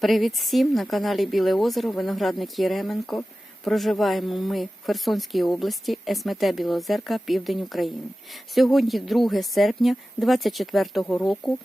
Привіт всім на каналі Біле Озеро, виноградник Єременко. Проживаємо ми в Херсонській області, СМТ Білозерка, південь України. Сьогодні 2 серпня 2024 року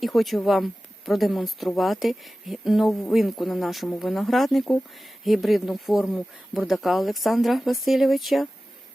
і хочу вам продемонструвати новинку на нашому винограднику, гібридну форму бурдака Олександра Васильовича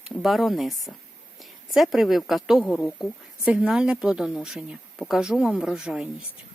Баронеса. Це прививка того року, сигнальне плодоношення. Покажу вам врожайність.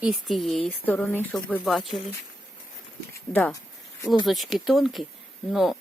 І з тієї сторони, щоб ви бачили. Да, лозочки тонкі, але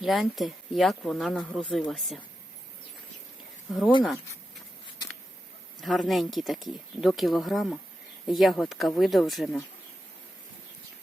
гляньте, як вона нагрузилася. Грона гарненькі такі, до кілограма, ягодка видовжена,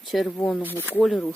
червоного кольору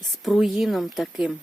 з пруїном таким.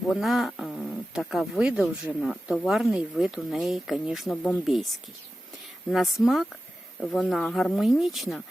Вона е, така видовжена, товарний вид у неї, звісно, бомбейський. На смак вона гармонічна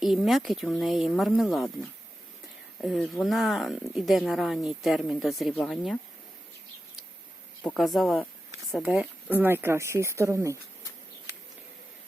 і м'якоть у неї мармеладна. Е, Вона йде на ранній термін дозрівання, показала себе з найкращої сторони.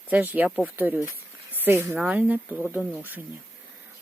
Це ж я повторюсь, сигнальне плодоношення.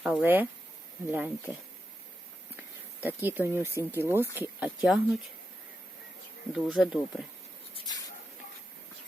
Але гляньте, такі тонюсінькі лоски, а тягнуть дуже добре.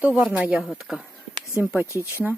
Товарна ягодка симпатична,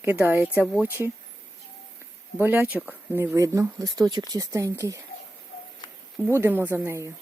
кидається в очі. Болячок не видно, листочок чистенький. Будемо за нею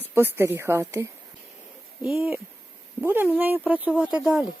спостерігати і будемо з нею працювати далі.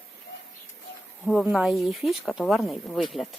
Головна її фішка товарний вигляд.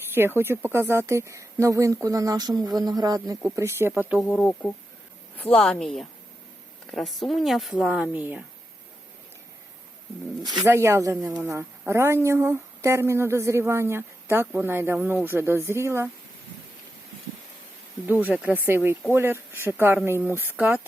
Ще хочу показати новинку на нашому винограднику прищепа того року. Фламія. Красуня фламія. Заявлена вона раннього терміну дозрівання. Так вона й давно вже дозріла. Дуже красивий колір, шикарний мускат.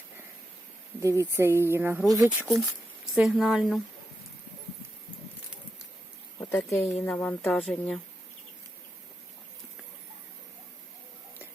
Дивіться її нагрузочку сигнальну. Отаке її навантаження.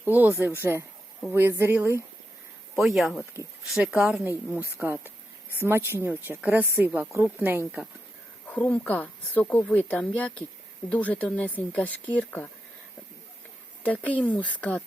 Лози вже визріли. По ягодки. Шикарний мускат. Смачнюча, красива, крупненька, хрумка, соковита м'якіть, дуже тонесенька шкірка. Такий мускат,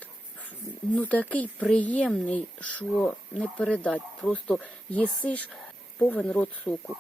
ну такий приємний, що не передать. Просто їсиш повен рот соку.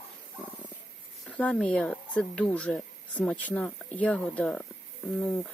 Фламія це дуже смачна ягода. Ну,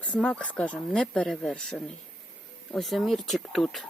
смак, скажімо, не перевершений. Ось омірчик тут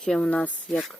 ще у нас як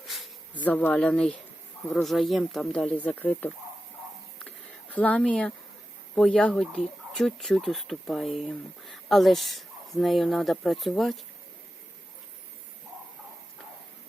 заваляний врожаєм, там далі закрито. Фламія по ягоді чуть-чуть уступає йому. Але ж з нею треба працювати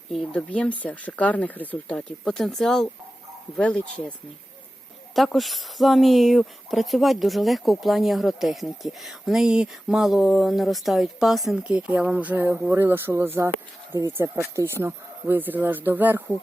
і доб'ємося шикарних результатів. Потенціал величезний. Також з фламією працювати дуже легко в плані агротехніки. У неї мало наростають пасинки. Я вам вже говорила, що лоза, дивіться, практично визріла аж до верху.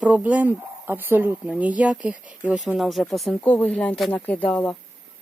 Проблем абсолютно ніяких. І ось вона вже пасинковий, гляньте, накидала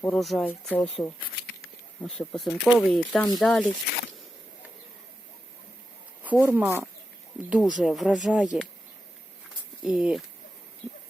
урожай. Це ось о. ось о, пасинковий і там далі. Форма дуже вражає і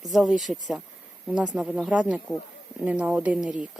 залишиться у нас на винограднику не на один рік.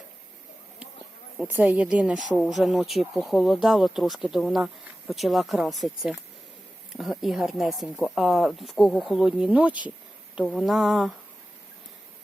Оце єдине, що вже ночі похолодало трошки, то вона почала краситися і гарнесенько. А в кого холодні ночі, то вона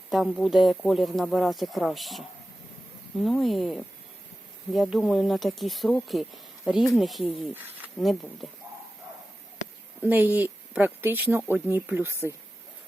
там буде колір набирати краще. Ну і я думаю, на такі сроки рівних її не буде. В неї практично одні плюси.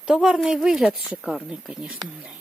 Товарний вигляд шикарний, звісно, в неї.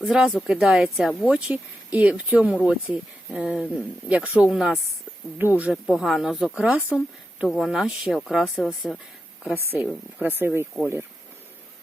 Зразу кидається в очі, і в цьому році, е, якщо у нас дуже погано з окрасом, то вона ще окрасилася в красивий, красивий колір.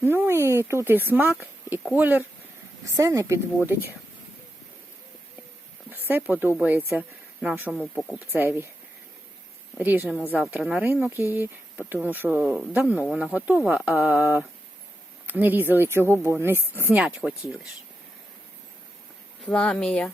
Ну і тут і смак, і колір, все не підводить. Все подобається нашому покупцеві. Ріжемо завтра на ринок її, тому що давно вона готова, а не різали чого, бо не снять хотіли ж. Фламія.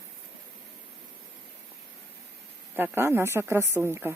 Така наша красунька.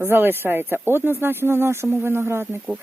Залишається однозначно на нашому винограднику.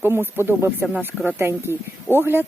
Кому сподобався наш коротенький огляд,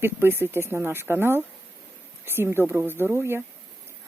підписуйтесь на наш канал. Всім доброго здоров'я,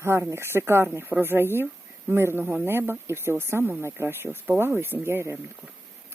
гарних, шикарних врожаїв, мирного неба і всього самого найкращого. З повагою, сім'я Єременко.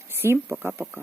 Всім пока-пока.